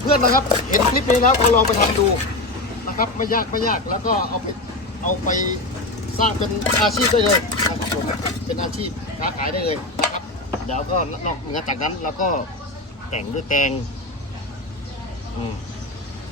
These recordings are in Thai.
เพื่อนนะครับ เห็นคลิปนี้แล้วก็ลองไปทำดูนะครับไม่ยากไม่ยากแล้วก็เอาไปเอาไปสร้างเป็นอาชีพได้เลยนะครับผมเป็นอาชีพค้าขายได้เลยนะครับ เดี๋ยวก็นอกเหนือจากนั้นเราก็แต่งด้วยแตงอืม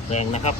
แตงนะครับ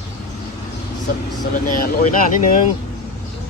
สสะระแหน่โรยหน้านิดนึง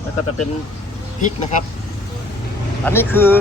แล้วก็จะเป็นพริกนะครับ อันนี้คือ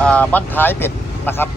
อ่าบ้านท้ายเป็ดนะครับ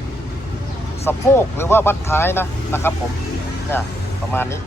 สะโพกหรือว่าบั้นท้ายนะนะครับ ผมเนี่ยประมาณนี้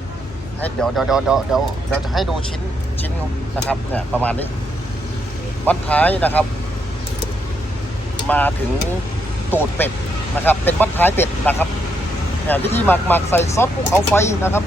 ให้เดี๋ยวเดี๋ยวเดี๋ยวเดี๋ยวเดี๋ยวเดี๋ยวจะให้ดูชิ้นชิ้นนะครับเนี่ยประมาณนี้บั้นท้ายนะครับ มาถึงตูดเป็ดนะครับ เป็นบั้นท้ายเป็ดนะครับเนี่ยวิธีหมักหมักใส่ซอสภูเขาไฟนะครับ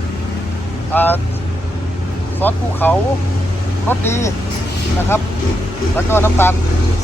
อ่าซอสภูเขารสดีนะครับ แล้วก็น้ำตาล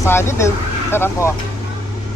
ทรายนิดนึงแค่นั้นพอ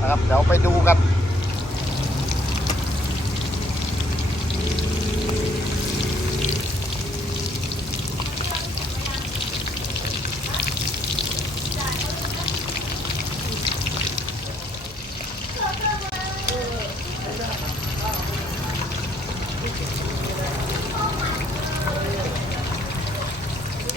นะครับ เดี๋ยวไปดูกัน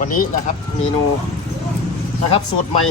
วันนี้นะครับเมนูนะครับสูตรใหม่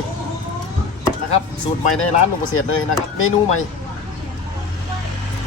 นะครับสูตรใหม่ในร้านลุงเกษตรเลยนะครับ เมนูใหม่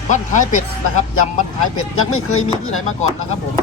บ้านท้ายเป็ดนะครับยำบ้านท้ายเป็ดยังไม่เคยมีที่ไหนมาก่อนนะครับผม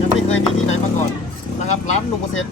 ยังไม่เคยมีที่ไหนมาก่อนนะครับร้านลุงเกษตร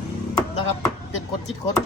นะครับ เป็นคนคิดค้น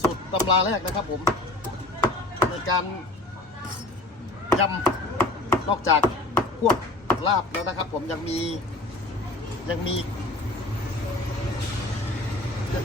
สูตรตำราแรกนะครับ ผม ในการยำนอกจากพวกลาบแล้วนะครับ ผมยังมียังมี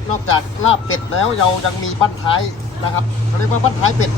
นอกจากลาบเป็ดแล้วเรายังมีบ้นท้ายนะครับเขาเรียกว่าบ้นท้ายเป็ด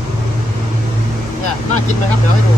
เนี่ยน่ากินไหมครับเดี๋ยวให้ดู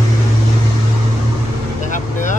นะครับเนื้อ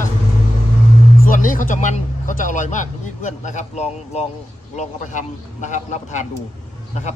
ส่วนนี้เขาจะมันเขาจะอร่อยมากนี่เพื่อนนะครับ ลองลองลองเอาไปทำนะครับรับประทานดูนะครับ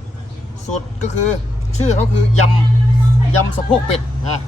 สูตรก็คือชื่อเขาคือยำยำสะโพกเป็ดนะ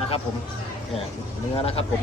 นะครับผมเนี่ยเนื้อนะครับผม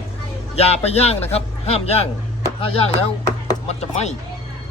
อย่าไปย่างนะครับ ห้ามย่าง ถ้าย่างแล้วมันจะไหม้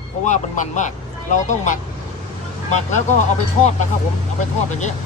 เพราะว่ามันมันมาก เราต้องหมัก หมักแล้วก็เอาไปทอดนะครับผมเอาไปทอดอย่างเงี้ย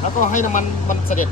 แล้วก็ให้น้ำมันมันเสด็จ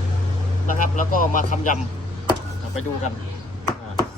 นะครับ แล้วก็มาทำยำไปดูกัน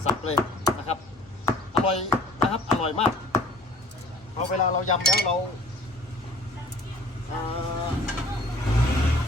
สับเลยนะครับอร่อยนะครับอร่อยมากพอเวลาเรายำแล้วเรา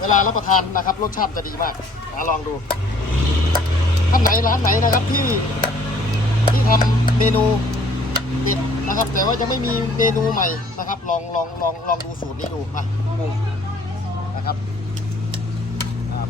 เวลารับประทานนะครับรสชาติจะดีมากอะลองดูท่านไหนร้านไหนนะครับที่ที่ทำเมนูปิด นะครับ แต่ว่ายังไม่มีเมนูใหม่นะครับ ลองลองลองลองดูสูตรนี้ดูมาปรุงนะครับ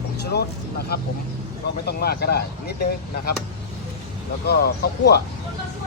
ผงชูรสนะครับผมก็ไม่ต้องมากก็ได้ นิดนึงนะครับ แล้วก็ข้าวคั่ว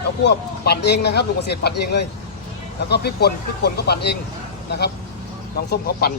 ข้าวคั่วปั่นเองนะครับลุงเกษตรปั่นเองเลย แล้วก็พริกป่นพริกป่นก็ปั่นเองนะครับน้องส้มเขาปั่น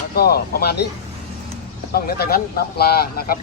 แล้วก็ประมาณนี้ต้องเนือจากนั้นน้ำปลานะครับ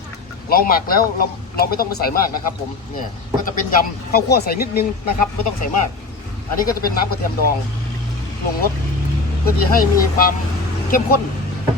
เราหมักแล้วเราเราไม่ต้องไปใส่มากนะครับ ผมเนี่ยก็จะเป็นยำข้าวคั่วใส่นิดนึงนะครับ ไม่ต้องใส่มาก อันนี้ก็จะเป็นน้ำกระเทียมดองลงรสเพื่อที่ให้มีความเข้มข้น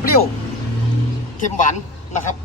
เปรี้ยวเค็มหวานนะครับ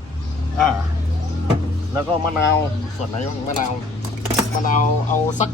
อ่า แล้วก็มะนาวส่วนไหนบ้างมะนาวมะนาวเอาสัก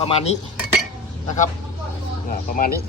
ประมาณนี้นะครับอ่าประมาณนี้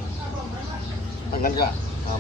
ดังนั้นก็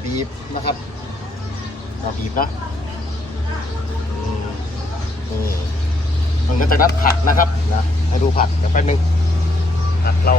บีบนะครับบีบนะอืมอืมหลังจากนั้นผักนะครับนะให้ดูผักเดี๋ยวแป๊บนึง ผักเรา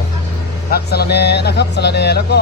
ผักสะระแหน่นะครับสะระแหน่แล้วก็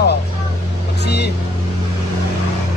ผักชี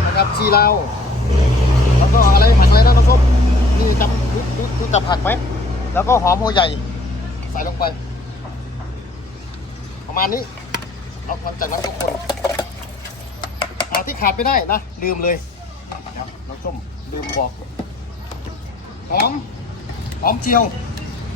นะครับชีลาวแล้วก็อะไรผักอะไรนะน้องส้มนี่จำรู้รู้จักผักไหมแล้วก็หอมหัวใหญ่ใส่ลงไป ประมาณนี้เอาหลังจากนั้นก็คนอาที่ขาดไม่ได้นะลืมเลยเดี๋ยวน้องส้มลืมบอกหอมหอมเจียว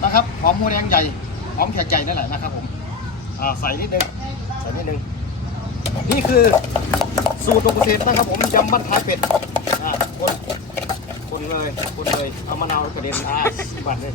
นะครับหอมหัวแดงใหญ่หอมแขกใหญ่นั่นแหละนะครับผม อ่าใส่นิดนึงใส่นิดนึงนี่คือสูตรโรงเกษตรนะครับผมยำบ้านท้ายเป็ดอ่าคนคนเลยคนเลยเอามะนาวกระเด็นอ่าบัดเลย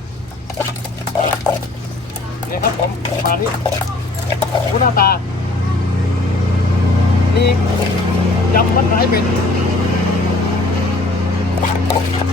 นี่ครับผมมานี่คุณหน้าตา นี่ยำบ้านท้ายเป็ด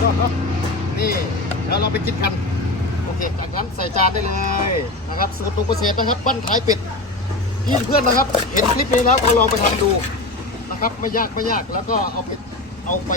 ยอดเนาะนี่แล้วเราไปกินกัน โอเคจากนั้นใส่จานได้เลยนะครับสูตรตรงเกษตรนะครับบ้านท้ายเป็ดพี่เพื่อนนะครับ เห็นคลิปนี้แล้วก็ลองไปทำดูนะครับไม่ยากไม่ยากแล้วก็เอาไปเอาไป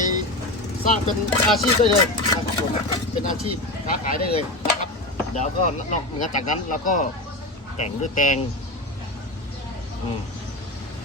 สร้างเป็นอาชีพได้เลยนะครับผมเป็นอาชีพค้าขายได้เลยนะครับเดี๋ยวก็นอกเหนือจากนั้นเราก็แต่งด้วยแตงอืม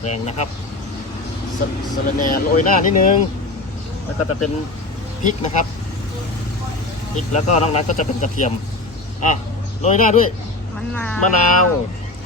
แตงนะครับสสะระแหน่โรยหน้านิดนึง แล้วก็จะเป็นพริกนะครับพริกแล้วก็นอกนั้นก็จะเป็นกระเทียม อะโรยหน้าด้วยมะนาวมะนาว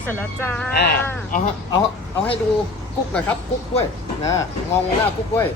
เสร็จแล้วจ้าอ่าเอาฮะเอาเอาให้ดูกุ๊กหน่อยครับ กุ๊กด้วยนะงองหน้ากุ๊กด้วย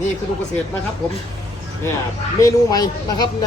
นี่คือดูเกษตรนะครับ ผมเนี่ยเมนูใหม่นะครับใน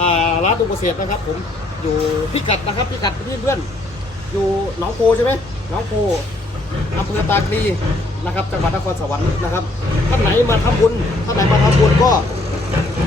อ่าร้านดูเกษตรนะครับ ผมอยู่พิกัดนะครับพิกัดที่เพื่อนอยู่หนองโพใช่ไหมหนองโพอำเภอตากรีนะครับจังหวัดนครสวรรค์นะครับท่านไหนมาทำบุญท่านไหนมาทำบุญก็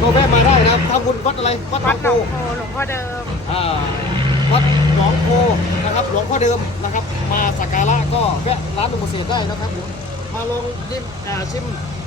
ก็แวะมาได้นะครับทำบุญวัดอะไรวัดหนวัอดงหโพนองโพหลวงพ่อเดิม อ่าวัดหนองโพนะครับหลวงพ่อเดิมนะครับ มาสักการะก็แวะร้านดุมเกษตรได้นะครับผมมาลองชิมอ่าชิม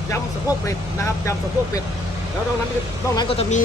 ยำสะโพกเป็ดนะครับยำสะโพกเป็ดแล้วนอกนั้นนอกนั้นก็จะมี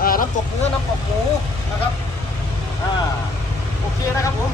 อ่าน้ำตกเนื้อน้ำตกหมูนะครับอ่าโอเคนะครับผม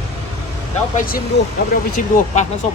เดี๋ยวไปชิมดูเดี๋ยวเราไปชิมดูไปน้ำส้ม